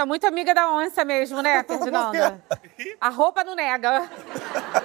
Tá muito amiga da onça mesmo, né, Ferdinanda? A roupa não nega.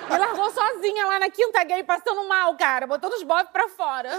Me largou sozinha lá na quinta gay, passando mal, cara. Botando os bofs pra fora.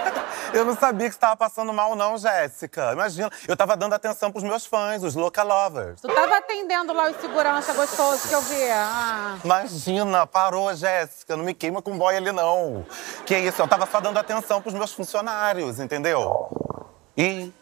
Eu não sabia que você tava passando mal, não, Jéssica. Imagina, eu tava dando atenção pros meus fãs, os Loca Lovers. Tu tava atendendo lá os segurança gostoso que eu vi. Ah. Imagina, parou, Jéssica. Não me queima com boy ali, não. Que isso, eu tava só dando atenção pros meus funcionários, entendeu? E.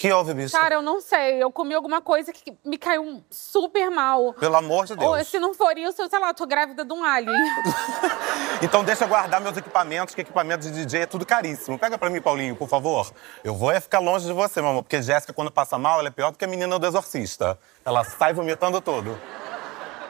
Que houve, bicho? Cara, eu não sei. Eu comi alguma coisa que me caiu super mal. Pelo amor de Deus. Ou se não for isso, eu, sei lá, eu tô grávida de um alien. Então deixa eu guardar meus equipamentos, que equipamento de DJ é tudo caríssimo. Pega pra mim, Paulinho, por favor. Eu vou é ficar longe de você, amor, porque Jéssica, quando passa mal, ela é pior do que a menina do exorcista. Ela sai vomitando tudo.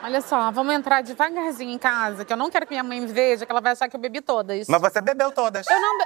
Olha só, vamos entrar devagarzinho em casa, que eu não quero que minha mãe me veja, que ela vai achar que eu bebi todas. Mas você bebeu todas. Eu não... Be...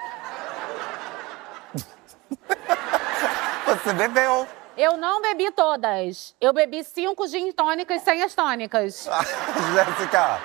Você bebeu. Eu não bebi todas. Eu bebi cinco gin tônicas sem as tônicas. Jéssica,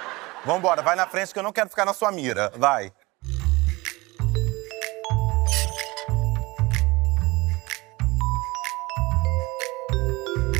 vambora, vai na frente que eu não quero ficar na sua mira. Vai.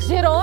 Girou